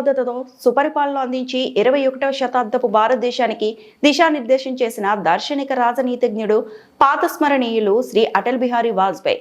నిబద్ధతతో సుపరిపాలన అందించి ఇరవై ఒకటవ శతాబ్దపు భారతదేశానికి దిశానిర్దేశం చేసిన దార్శనిక రాజనీతిజ్ఞుడు పాతస్మరణీయులు శ్రీ అటల్ బిహారీ వాజ్పేయి.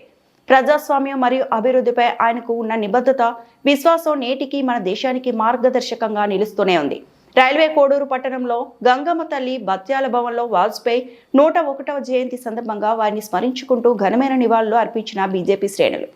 ప్రజాస్వామ్యం మరియు అభివృద్ధిపై ఆయనకు ఉన్న నిబద్ధత విశ్వాసం నేటికి మన దేశానికి మార్గదర్శకంగా నిలుస్తూనే ఉంది. రైల్వే కోడూరు పట్టణంలో గంగమ్మ తల్లి బత్యాల భవన్లో వాజ్పేయి నూట ఒకటవ జయంతి సందర్భంగా వారిని స్మరించుకుంటూ ఘనమైన నివాళులు అర్పించిన బీజేపీ శ్రేణులు.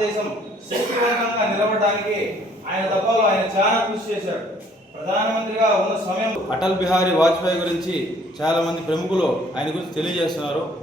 భారతదేశం శక్తివంతంగా నిలబడడానికి ఆయన తప్పలో ఆయన చాలా కృషి చేశాడు. ప్రధానమంత్రిగా ఉన్న సమయం అటల్ బిహారీ వాజ్పేయి గురించి చాలా మంది ప్రముఖులు ఆయన గురించి తెలియజేస్తున్నారు.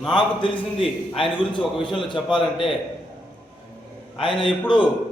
నాకు తెలిసింది ఆయన గురించి ఒక విషయంలో చెప్పాలంటే ఆయన ఎప్పుడు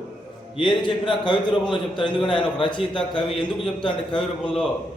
ఏది చెప్పినా కవిత రూపంలో చెప్తారు. ఎందుకంటే ఆయన ఒక రచయిత కవి. ఎందుకు చెప్తా అంటే కవి రూపంలో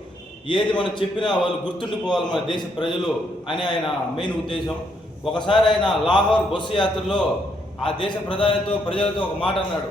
ఏది మనం చెప్పినా వాళ్ళు గుర్తుండిపోవాలి మన దేశ ప్రజలు అని ఆయన మెయిన్ ఉద్దేశం. ఒకసారి ఆయన లాహోర్ బస్సు యాత్రలో ఆ దేశ ప్రధానితో ప్రజలతో ఒక మాట అన్నాడు.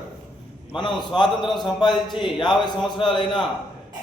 మనం స్వాతంత్రం సంపాదించి యాభై సంవత్సరాలైనా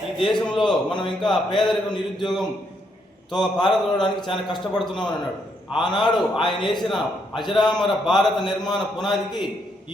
ఈ దేశంలో మనం ఇంకా పేదరికం నిరుద్యోగంతో పారదోడడానికి చాలా కష్టపడుతున్నామని అన్నాడు. ఆనాడు ఆయన వేసిన అజరామర భారత నిర్మాణ పునాదికి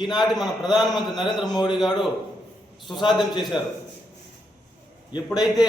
ఈనాటి మన ప్రధానమంత్రి నరేంద్ర మోడీ గారు సుసాధ్యం చేశారు. ఎప్పుడైతే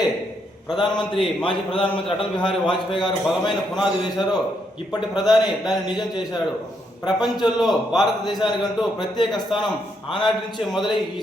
ప్రధానమంత్రి మాజీ ప్రధానమంత్రి అటల్ బిహారీ వాజ్పేయి గారు బలమైన పునాది వేశారో ఇప్పటి ప్రధాని దాన్ని నిజం చేశాడు. ప్రపంచంలో భారతదేశానికంటూ ప్రత్యేక స్థానం ఆనాటి నుంచే మొదలై ఈ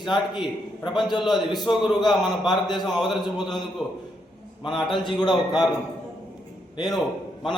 ప్రపంచంలో అది విశ్వగురువుగా మన భారతదేశం అవతరించబోతున్నందుకు మన అటల్జీ కూడా ఒక కారణం. నేను మన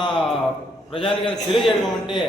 ప్రజానికి తెలియజేయడం అంటే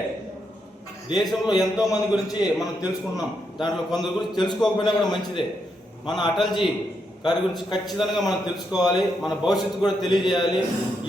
దేశంలో ఎంతోమంది గురించి మనం తెలుసుకుంటున్నాం. దాంట్లో కొందరి గురించి తెలుసుకోకపోయినా కూడా మంచిదే. మన అటల్జీ గారి గురించి ఖచ్చితంగా మనం తెలుసుకోవాలి. మన భవిష్యత్తు కూడా తెలియజేయాలి.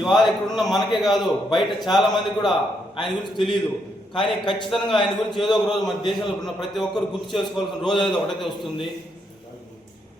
ఇవాళ ఇక్కడున్న మనకే కాదు బయట చాలామంది కూడా ఆయన గురించి తెలియదు. కానీ ఖచ్చితంగా ఆయన గురించి ఏదో ఒక రోజు మన దేశంలో ఉన్న ప్రతి ఒక్కరు గుర్తు చేసుకోవాల్సిన రోజు అనేది ఒకటైతే వస్తుంది.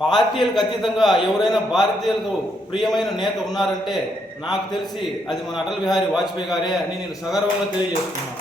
పార్టీలకు అతీతంగా ఎవరైనా భారతీయులకు ప్రియమైన నేత ఉన్నారంటే నాకు తెలిసి అది మన అటల్ బిహారీ వాజ్పేయి గారే అని నేను సగర్వంగా తెలియజేస్తున్నాను.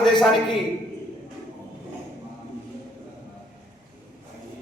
భారతదేశానికి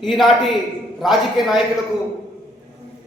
ఈనాటి రాజకీయ నాయకులకు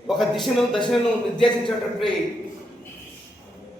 ఒక దిశను దశను నిర్దేశించినటువంటి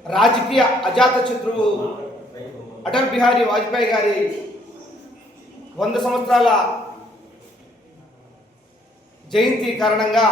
రాజకీయ అజాత శత్రువు అటల్ బిహారీ వాజ్పేయి గారి వంద సంవత్సరాల జయంతి కారణంగా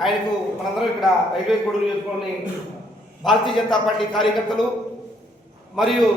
ఆయనకు మనందరం ఇక్కడ రైల్వే కొడుకు నియోజకవర్గంలోని భారతీయ జనతా పార్టీ కార్యకర్తలు మరియు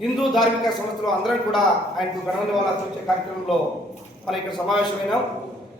హిందూ ధార్మిక సంస్థలు అందరం కూడా ఆయనకు గణన నివాళులు కార్యక్రమంలో మనం ఇక్కడ సమావేశమైనాం.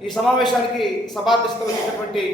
ఈ సమావేశానికి సభాధ్యక్షత వహించినటువంటి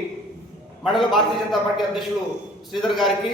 మండల భారతీయ జనతా పార్టీ అధ్యక్షుడు శ్రీధర్ గారికి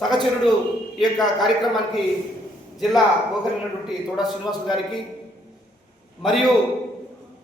సహచరుడు ఈ యొక్క కార్యక్రమానికి జిల్లా గోకరినటువంటి తోడా శ్రీనివాస్ గారికి మరియు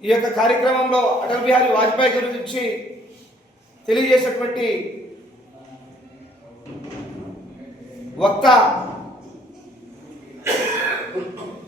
ఈ యొక్క కార్యక్రమంలో అటల్ బిహారీ వాజ్పేయి గురించి తెలియజేసినటువంటి వక్త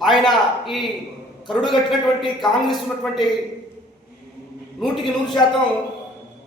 ఆయన ఈ కరుడు కట్టినటువంటి కాంగ్రెస్ ఉన్నటువంటి నూటికి నూరు శాతం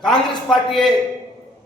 కాంగ్రెస్ పార్టీయే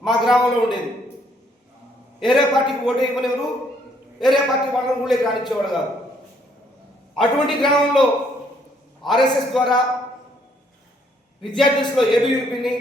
మా గ్రామంలో ఉండేది. ఏరే పార్టీకి ఓటు ఇవ్వనివ్వరు ఏరే పార్టీ వాళ్ళని కూడా కానిచ్చేవాడు కాదు. అటువంటి గ్రామంలో ఆర్ఎస్ఎస్ ద్వారా విద్యార్థులలో ఏబీవీపీని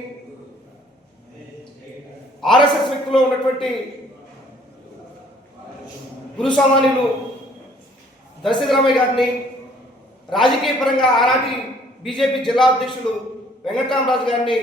ఆర్ఎస్ఎస్ వ్యక్తిలో ఉన్నటువంటి గురు సామాన్యులు దశరథరామయ్య గారిని రాజకీయ పరంగా ఆనాటి బీజేపీ జిల్లా అధ్యక్షులు వెంకటరామరాజు గారిని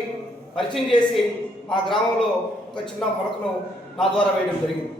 పరిచయం చేసి మా గ్రామంలో ఒక చిన్న మొలకను నా ద్వారా వేయడం జరిగింది.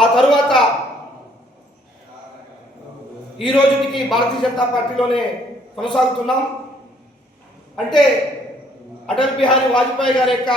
ఆ తరువాత ఈ రోజుకి భారతీయ జనతా పార్టీలోనే కొనసాగుతున్నాం. అంటే అటల్ బిహారీ వాజ్పేయి గారి యొక్క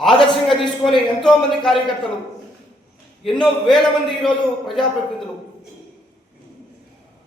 ఆదర్శంగా తీసుకొని ఎంతోమంది కార్యకర్తలు ఎన్నో వేల మంది ఈరోజు ప్రజాప్రతినిధులు.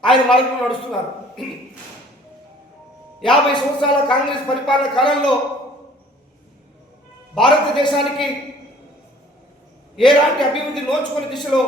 ఆయన మార్గంలో నడుస్తున్నారు. యాభై సంవత్సరాల కాంగ్రెస్ పరిపాలన కాలంలో భారతదేశానికి ఎలాంటి అభివృద్ధి నోచుకునే దిశలో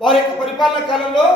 వారి యొక్క పరిపాలన కాలంలో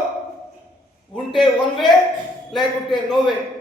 ఉంటే వన్ వే లేకుంటే నో వే.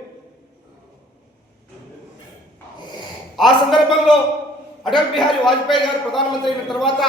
ఆ సందర్భంలో అటల్ బిహారీ వాజ్పేయి గారు ప్రధానమంత్రి అయిన తర్వాత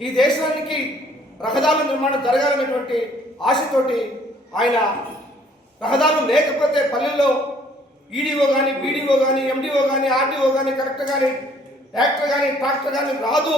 ఈ దేశానికి రహదారుల నిర్మాణం జరగాలనేటువంటి ఆశతోటి ఆయన రహదారులు లేకపోతే పల్లెల్లో ఈడీఓ కానీ బీడీఓ కానీ ఎండిఓ కానీ ఆర్డీఓ కానీ కలెక్టర్ కానీ యాక్టర్ కానీ ట్రాక్టర్ కానీ రాదు.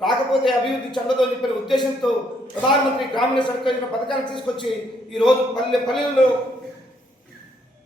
రాకపోతే అభివృద్ధి చెందదు అని చెప్పిన ఉద్దేశంతో ప్రధానమంత్రి గ్రామీణ సడక్ యోజన పథకాన్ని తీసుకొచ్చి ఈరోజు పల్లె పల్లెల్లో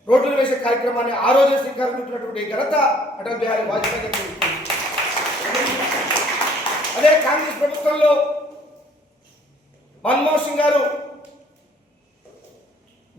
రోడ్లు వేసే కార్యక్రమాన్ని ఆ రోజే శ్రీకారం చుట్టినటువంటి ఘనత అటల్ బిహారీ వాజ్పేయి అదే కాంగ్రెస్ ప్రభుత్వంలో మన్మోహన్ సింగ్ గారు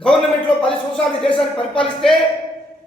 గవర్నమెంట్లో పది సంవత్సరాలు ఈ దేశాన్ని పరిపాలిస్తే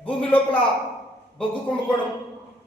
భూమి లోపల బొగ్గు కుంభకోణం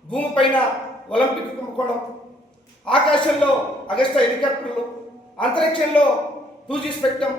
భూమి పైన ఒలింపిక్ కుంభకోణం ఆకాశంలో అగస్టా హెలికాప్టర్లు అంతరిక్షంలో టూ జీ స్పెక్ట్రమ్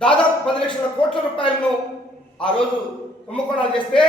దాదాపు పది లక్షల కోట్ల రూపాయలను ఆ రోజు కుంభకోణాలు చేస్తే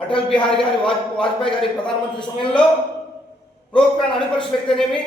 అటల్ బిహారీ గారి వాజ్ వాజ్పేయి గారి ప్రధానమంత్రి సమయంలో ప్రోగ్రాన్ అణుపరిశీలి అయితేనేమి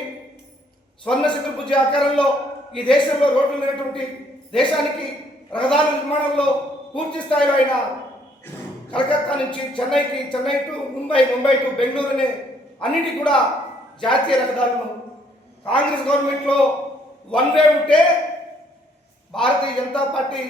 స్వర్ణ చతుర్భుజ ఆకారంలో ఈ దేశంలో రోడ్లు లేనటువంటి దేశానికి రహదారుల నిర్మాణంలో పూర్తి స్థాయిలో ఆయన కలకత్తా నుంచి చెన్నైకి చెన్నై టు ముంబై ముంబై టు బెంగళూరు అనే అన్నిటి కూడా జాతీయ రహదారులు. కాంగ్రెస్ గవర్నమెంట్లో వన్ వే ఉంటే భారతీయ జనతా పార్టీ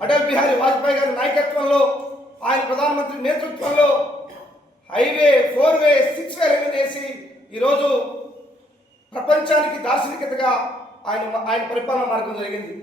అటల్ బిహారీ వాజ్పేయి గారి నాయకత్వంలో ఆయన ప్రధానమంత్రి నేతృత్వంలో highway four way six way rail వేసి ఈరోజు ప్రపంచానికి దార్శనికతగా ఆయన ఆయన పరిపాలన మార్గం జరిగింది.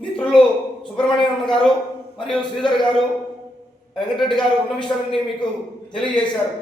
మిత్రులు సుబ్రహ్మణ్యం గారు మరియు శ్రీధర్ గారు వెంకటరెడ్డి గారు ఉన్న విషయాలన్నీ మీకు తెలియజేశారు.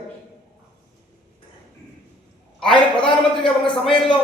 ఆయన ప్రధానమంత్రిగా ఉన్న సమయంలో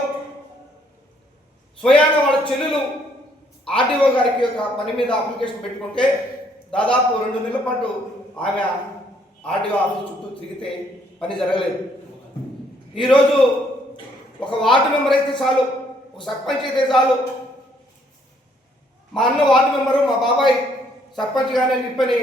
స్వయాన వాళ్ళ చెల్లెలు ఆర్డీఓ గారికి ఒక పని మీద అప్లికేషన్ పెట్టుకుంటే దాదాపు రెండు నెలల పాటు ఆమె ఆర్డీఓ ఆఫీస్ చుట్టూ తిరిగితే పని జరగలేదు. ఈరోజు ఒక వార్డు మెంబర్ అయితే చాలు ఒక సర్పంచ్ అయితే చాలు. మా అన్న వార్డు మెంబరు మా బాబాయ్ సర్పంచ్ గానే చెప్పని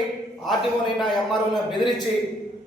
ఆర్డీఓనైనా ఎంఆర్ఓనైనా బెదిరించి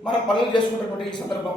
మనం పనులు చేసుకుంటున్నటువంటి ఈ సందర్భం.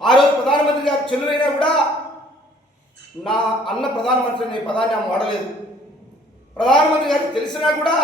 ఆ రోజు ప్రధానమంత్రి గారు చెల్లువైనా కూడా నా అన్న ప్రధానమంత్రి అనే పదాన్ని ఆమె వాడలేదు. ప్రధానమంత్రి గారికి తెలిసినా కూడా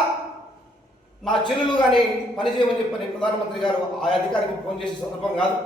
నా చెల్లెలు కానీ పని చేయమని చెప్పని ప్రధానమంత్రి గారు ఆ అధికారికి ఫోన్ చేసే సందర్భం కాదు.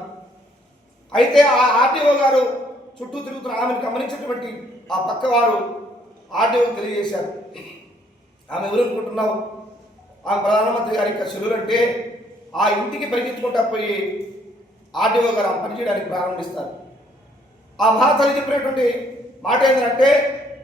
అయితే ఆ ఆర్డీఓ గారు చుట్టూ తిరుగుతున్న ఆమెను గమనించినటువంటి ఆ పక్కవారు ఆర్డీఓ తెలియజేశారు. ఆమె ఎవరు అనుకుంటున్నావు? ఆ ప్రధానమంత్రి గారి యొక్క చెల్లెలు అంటే ఆ ఇంటికి పరిగెత్తుకుంటా పోయి ఆర్డీఓ గారు ఆ పని చేయడానికి ప్రారంభిస్తారు. ఆ మహాతల్లి చెప్పినటువంటి మాట ఏంటంటే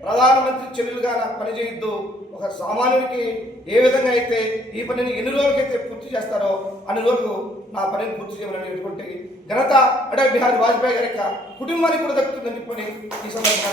ప్రధానమంత్రి చెల్లెలుగా నాకు పని చేయొద్దు ఒక సామాన్యుడికి ఏ విధంగా అయితే ఈ పనిని ఎన్ని రోజులకైతే పూర్తి చేస్తారో అన్ని రోజులు నా పనిని పూర్తి చేయమనేటువంటి ఘనత అటల్ బిహారీ వాజ్పేయి గారి యొక్క కుటుంబానికి కూడా దక్కుతుందని చెప్పని ఈ సందర్భంగా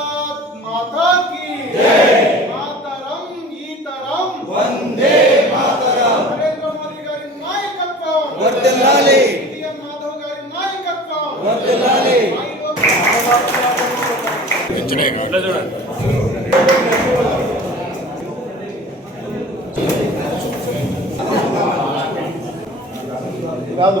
ಯಾವುದು